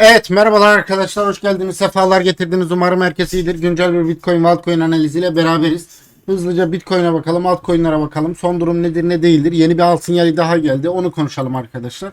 Evet merhabalar arkadaşlar hoş geldiniz sefalar getirdiniz. Umarım herkes iyidir. Güncel bir bitcoin ve altcoin analiziyle beraberiz. Hızlıca bitcoin'e bakalım altcoin'lere bakalım. Son durum nedir ne değildir? Yeni bir alt sinyali daha geldi onu konuşalım arkadaşlar.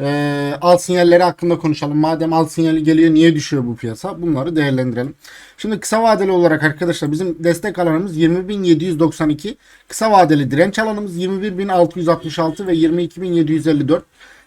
Ee, alt sinyalleri hakkında konuşalım. Madem alt sinyali geliyor niye düşüyor bu piyasa? Bunları değerlendirelim. Şimdi kısa vadeli olarak arkadaşlar bizim destek alanımız 20.792 kısa vadeli direnç alanımız 21.666 ve 22.754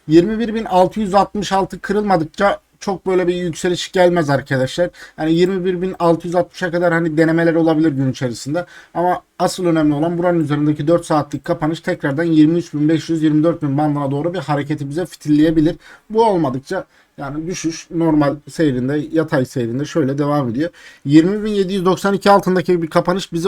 21.666 kırılmadıkça çok böyle bir yükseliş gelmez arkadaşlar. Yani 21.660'a kadar hani denemeler olabilir gün içerisinde. Ama asıl önemli olan buranın üzerindeki 4 saatlik kapanış tekrardan 23.500-24.000 bandına doğru bir hareketi bize fitilleyebilir. Bu olmadıkça yani düşüş normal seyrinde yatay seyrinde şöyle devam ediyor. 20.792 altındaki bir kapanış bizi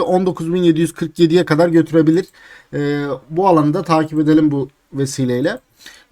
19.747'ye kadar götürebilir. Ee, bu alanı da takip edelim bu vesileyle.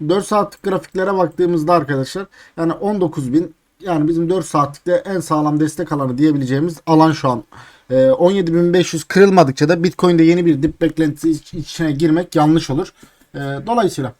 4 saatlik grafiklere baktığımızda arkadaşlar yani 19.000 yani bizim 4 saatlikte en sağlam destek alanı diyebileceğimiz alan şu an. Ee, 17.500 kırılmadıkça da Bitcoin'de yeni bir dip beklentisi iç- içine girmek yanlış olur. Ee, dolayısıyla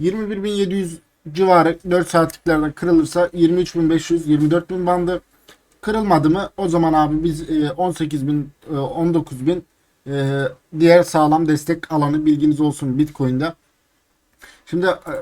21.700 civarı 4 saatliklerde kırılırsa 23.500 24.000 bandı kırılmadı mı o zaman abi biz e, 18.000 e, 19.000 e, diğer sağlam destek alanı bilginiz olsun Bitcoin'de. Şimdi e,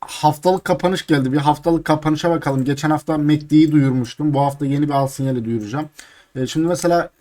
haftalık kapanış geldi. Bir haftalık kapanışa bakalım. Geçen hafta MACD'yi duyurmuştum. Bu hafta yeni bir al sinyali duyuracağım. E, Şimdi mesela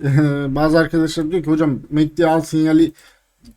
bazı arkadaşlar diyor ki hocam MACD al sinyali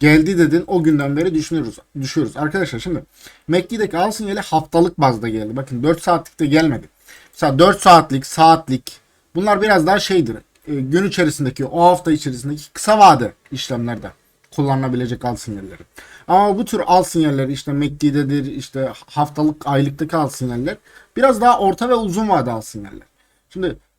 geldi dedin. O günden beri düşünüyoruz. Düşüyoruz. Arkadaşlar şimdi MACD'deki al sinyali haftalık bazda geldi. Bakın 4 saatlikte gelmedi. Mesela 4 saatlik, saatlik bunlar biraz daha şeydir. E, Gün içerisindeki, o hafta içerisindeki kısa vade işlemlerde kullanılabilecek al sinyalleri. Ama bu tür al sinyalleri işte MACD'dedir, işte haftalık, aylıktaki al sinyaller biraz daha orta ve uzun vade al sinyaller. Şimdi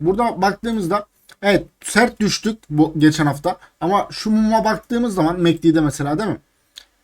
burada baktığımızda evet sert düştük bu geçen hafta ama şu muma baktığımız zaman MACD'de mesela değil mi?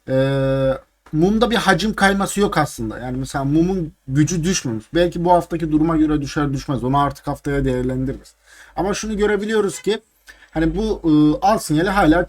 Ee, mumda bir hacim kayması yok aslında. Yani mesela mumun gücü düşmemiş. Belki bu haftaki duruma göre düşer düşmez. Onu artık haftaya değerlendiririz. Ama şunu görebiliyoruz ki hani bu ıı, al sinyali hala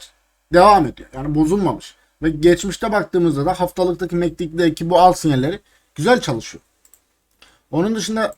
devam ediyor. Yani bozulmamış. Ve geçmişte baktığımızda da haftalıktaki MACD'deki bu al sinyalleri güzel çalışıyor. Onun dışında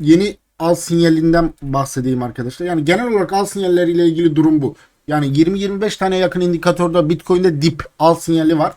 yeni al sinyalinden bahsedeyim arkadaşlar. Yani genel olarak al sinyalleriyle ilgili durum bu. Yani 20-25 tane yakın indikatörde Bitcoin'de dip al sinyali var.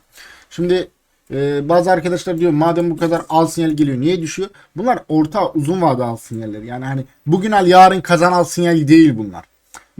Şimdi e, bazı arkadaşlar diyor madem bu kadar al sinyal geliyor niye düşüyor? Bunlar orta uzun vade al sinyalleri. Yani hani bugün al yarın kazan al sinyali değil bunlar.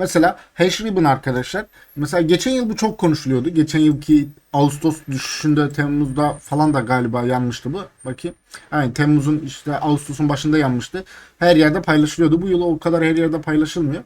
Mesela hash ribbon arkadaşlar. Mesela geçen yıl bu çok konuşuluyordu. Geçen yılki Ağustos düşüşünde Temmuz'da falan da galiba yanmıştı bu. Bakayım. Yani Temmuz'un işte Ağustos'un başında yanmıştı. Her yerde paylaşılıyordu. Bu yıl o kadar her yerde paylaşılmıyor.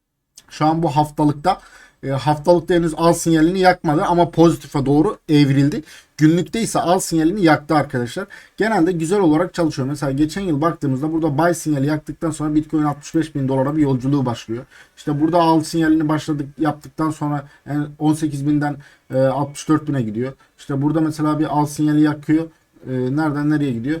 Şu an bu haftalıkta e, haftalıkta henüz al sinyalini yakmadı ama pozitife doğru evrildi. Günlükte ise al sinyalini yaktı arkadaşlar. Genelde güzel olarak çalışıyor. Mesela geçen yıl baktığımızda burada buy sinyali yaktıktan sonra Bitcoin 65 bin dolara bir yolculuğu başlıyor. İşte burada al sinyalini başladık yaptıktan sonra yani 18 binden e, 64 bine gidiyor. İşte burada mesela bir al sinyali yakıyor. E, nereden nereye gidiyor?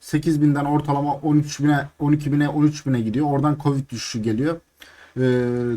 8 binden ortalama 13 bine 12 bine 13 bine gidiyor. Oradan Covid düşüşü geliyor. Ee,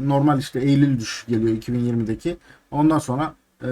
normal işte Eylül düş geliyor 2020'deki. Ondan sonra e,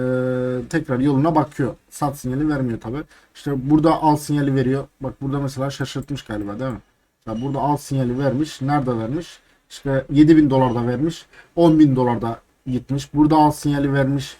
tekrar yoluna bakıyor. Sat sinyali vermiyor tabi. İşte burada al sinyali veriyor. Bak burada mesela şaşırtmış galiba değil mi? Ya burada al sinyali vermiş. Nerede vermiş? İşte 7000 dolarda vermiş. 10.000 dolarda gitmiş. Burada al sinyali vermiş.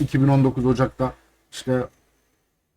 2019 Ocak'ta işte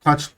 kaç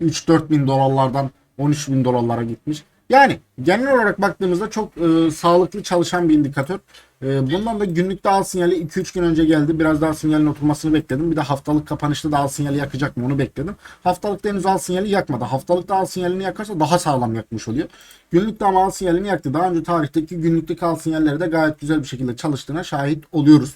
3-4 bin dolarlardan 13 bin dolarlara gitmiş. Yani genel olarak baktığımızda çok e, sağlıklı çalışan bir indikatör. E, bundan da günlükte al sinyali 2-3 gün önce geldi. Biraz daha sinyalin oturmasını bekledim. Bir de haftalık kapanışta da al sinyali yakacak mı onu bekledim. Haftalıkta henüz al sinyali yakmadı. Haftalıkta al sinyalini yakarsa daha sağlam yakmış oluyor. Günlükte ama al sinyalini yaktı. Daha önce tarihteki günlükteki al sinyalleri de gayet güzel bir şekilde çalıştığına şahit oluyoruz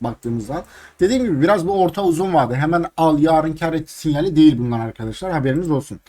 baktığımızda. Dediğim gibi biraz bu orta uzun vade. Hemen al yarın kar et sinyali değil bunlar arkadaşlar. Haberiniz olsun.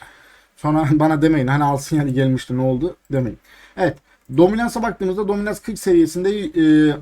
Sonra bana demeyin hani al sinyali gelmişti ne oldu demeyin. Evet dominansa baktığımızda dominans 40 seviyesinde e,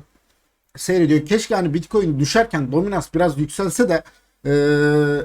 seyrediyor. Keşke hani bitcoin düşerken dominans biraz yükselse de e,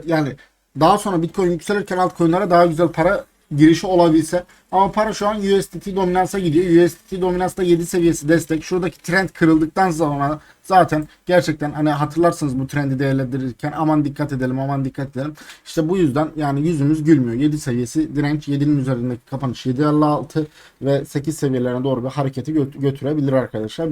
yani daha sonra bitcoin yükselirken altcoin'lara daha güzel para girişi olabilse. Ama para şu an USDT dominansa gidiyor. USDT dominansta 7 seviyesi destek. Şuradaki trend kırıldıktan sonra zaten gerçekten hani hatırlarsınız bu trendi değerlendirirken aman dikkat edelim aman dikkat edelim. İşte bu yüzden yani yüzümüz gülmüyor. 7 seviyesi direnç 7'nin üzerindeki kapanış 7.56 ve 8 seviyelerine doğru bir hareketi gö- götürebilir arkadaşlar.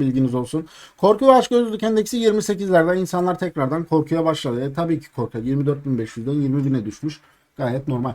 Bilginiz olsun. Korku ve açgözlülük endeksi 28'lerden insanlar tekrardan korkuya başladı. E, tabii ki korkar. 24.500'den 20.000'e düşmüş. Gayet normal.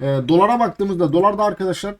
E, dolara baktığımızda dolarda arkadaşlar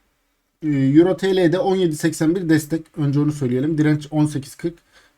e, Euro TL'de 17.81 destek. Önce onu söyleyelim. Direnç 18.40.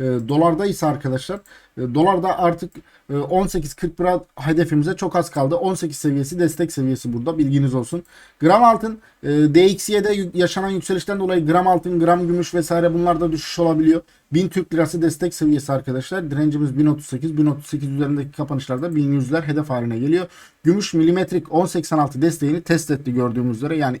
E, dolarda ise arkadaşlar e, dolarda artık e, 18.40 lira hedefimize çok az kaldı. 18 seviyesi destek seviyesi burada bilginiz olsun. Gram altın e, DXY'de yaşanan yükselişten dolayı gram altın, gram gümüş vesaire bunlarda düşüş olabiliyor. 1000 Türk lirası destek seviyesi arkadaşlar. Direncimiz 1038. 1038 üzerindeki kapanışlarda 1100'ler hedef haline geliyor. Gümüş milimetrik 1086 desteğini test etti gördüğümüz üzere. Yani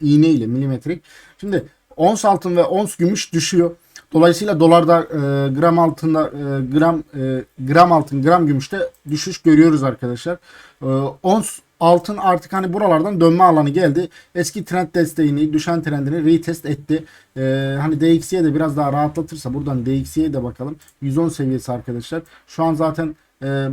iğne ile milimetrik. Şimdi ons altın ve ons gümüş düşüyor. Dolayısıyla dolarda e, gram altında e, gram e, gram altın gram gümüşte düşüş görüyoruz arkadaşlar. E, ons altın artık hani buralardan dönme alanı geldi. Eski trend desteğini, düşen trendini retest etti. E, hani DXY'ye de biraz daha rahatlatırsa buradan DXY'ye de bakalım. 110 seviyesi arkadaşlar. Şu an zaten e,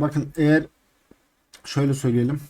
bakın eğer şöyle söyleyelim.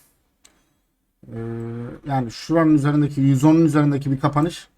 E, yani şuranın üzerindeki 110'un üzerindeki bir kapanış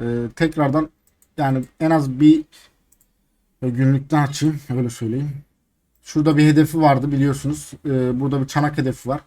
e, tekrardan yani en az bir e, günlükten açayım öyle söyleyeyim. Şurada bir hedefi vardı biliyorsunuz. E, burada bir çanak hedefi var.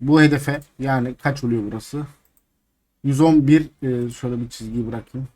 Bu hedefe yani kaç oluyor burası? 111 e, şöyle bir çizgiyi bırakayım.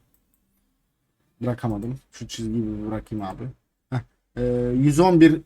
Bırakamadım. Şu çizgiyi bırakayım abi. Heh. E, 111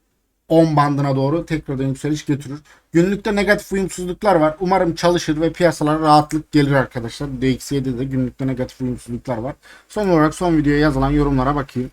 10 bandına doğru tekrardan yükseliş götürür. Günlükte negatif uyumsuzluklar var. Umarım çalışır ve piyasalara rahatlık gelir arkadaşlar. DXY'de de günlükte negatif uyumsuzluklar var. Son olarak son videoya yazılan yorumlara bakayım.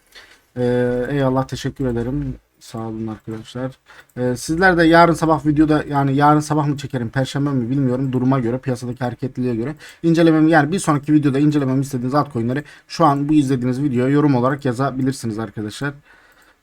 Ee, eyvallah teşekkür ederim. Sağ olun arkadaşlar. Ee, sizler de yarın sabah videoda yani yarın sabah mı çekerim perşembe mi bilmiyorum. Duruma göre piyasadaki hareketliliğe göre incelememi yani bir sonraki videoda incelememi istediğiniz altcoin'leri şu an bu izlediğiniz videoya yorum olarak yazabilirsiniz arkadaşlar.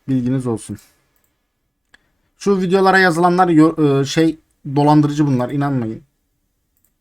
Bilginiz olsun. Şu videolara yazılanlar e, şey dolandırıcı bunlar inanmayın.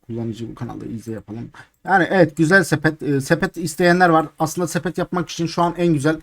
Kullanıcı bu kanalı izle yapalım. Yani evet güzel sepet. E, sepet isteyenler var. Aslında sepet yapmak için şu an en güzel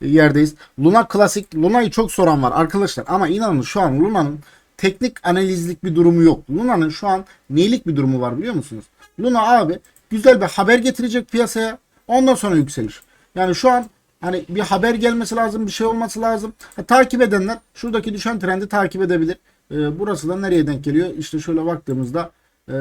e, yerdeyiz. Luna Klasik. Luna'yı çok soran var arkadaşlar. Ama inanın şu an Luna'nın teknik analizlik bir durumu yok. Luna'nın şu an neylik bir durumu var biliyor musunuz? Luna abi güzel bir haber getirecek piyasaya. Ondan sonra yükselir. Yani şu an Hani bir haber gelmesi lazım, bir şey olması lazım. Ha, takip edenler şuradaki düşen trendi takip edebilir. Ee, burası da nereye denk geliyor? İşte şöyle baktığımızda e,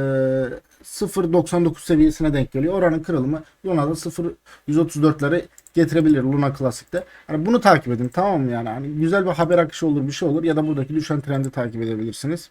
0.99 seviyesine denk geliyor. Oranın kırılımı Luna'da 0.134'leri getirebilir Luna Classic'te. Hani bunu takip edin tamam mı yani? Hani güzel bir haber akışı olur, bir şey olur ya da buradaki düşen trendi takip edebilirsiniz.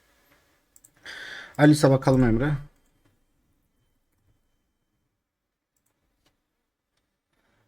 Alice'e bakalım Emre.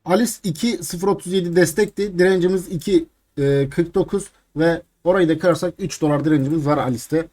Alice 2.037 destekti. Direncimiz 2.49 ve orayı da kırarsak 3 dolar direncimiz var Alice'te.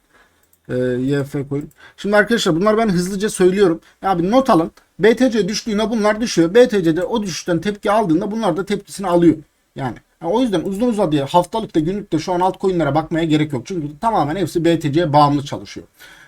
Ee, YF coin. Şimdi arkadaşlar bunlar ben hızlıca söylüyorum. Abi not alın. BTC düştüğünde bunlar düşüyor. BTC'de o düşüşten tepki aldığında bunlar da tepkisini alıyor. Yani yani o yüzden uzun uzadıya haftalıkta günlükte şu an altcoin'lere bakmaya gerek yok. Çünkü tamamen hepsi BTC'ye bağımlı çalışıyor.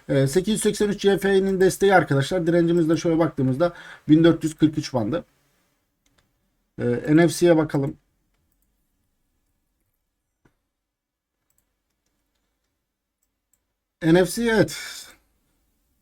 Ee, 883 YF'nin desteği arkadaşlar. Direncimizde şöyle baktığımızda 1443 bandı. Ee, NFC'ye bakalım. NFC evet.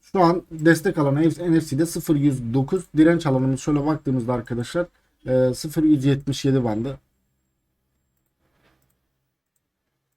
Şu an destek alanı NFC'de 0.109 direnç alanımız şöyle baktığımızda arkadaşlar e, 0.177 bandı.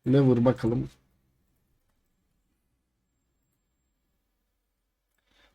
Lever bakalım.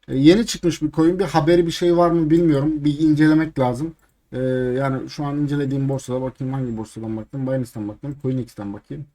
E, yeni çıkmış bir coin bir haberi bir şey var mı bilmiyorum. Bir incelemek lazım. Ee, yani şu an incelediğim borsada bakayım hangi borsadan baktım. Binance'dan baktım. CoinEx'ten bakayım.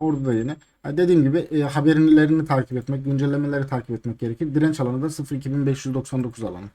Orada da yine. Dediğim gibi e, haberlerini takip etmek, güncellemeleri takip etmek gerekir. Direnç alanı da 0.2599 alanı.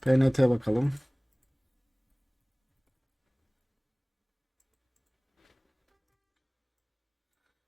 PNT bakalım.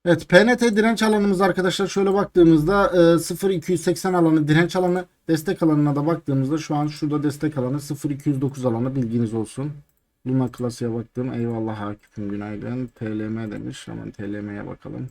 Evet PNT direnç alanımız arkadaşlar şöyle baktığımızda e, 0.280 alanı direnç alanı destek alanına da baktığımızda şu an şurada destek alanı 0.209 alanı bilginiz olsun. Luna klasiğe baktım. Eyvallah Akif'im günaydın. TLM demiş. Hemen TLM'ye bakalım.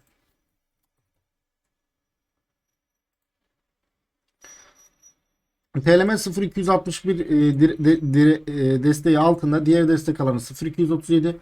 TLM 0261 e, dir- de- dire- e, desteği altında diğer destek alanı 0237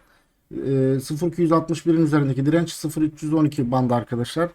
e, 0261'in üzerindeki direnç 0312 bandı arkadaşlar.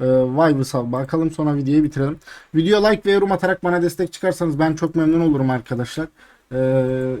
E, Vibes'a bakalım sonra videoyu bitirelim. Video like ve yorum atarak bana destek çıkarsanız ben çok memnun olurum arkadaşlar. E,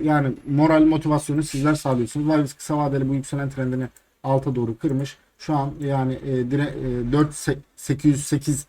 yani moral motivasyonu sizler sağlıyorsunuz. Vibes kısa vadeli bu yükselen trendini alta doğru kırmış. Şu an yani e, dire, e, 4808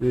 e,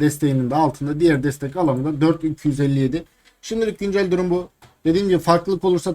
desteğinin de altında diğer destek alanında 4257. Şimdilik güncel durum bu. Dediğim gibi farklılık olursa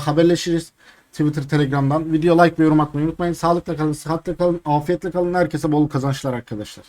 haberleşiriz. Twitter, Telegram'dan. Video like ve yorum atmayı unutmayın. Sağlıkla kalın, sıhhatle kalın, afiyetle kalın. Herkese bol kazançlar arkadaşlar.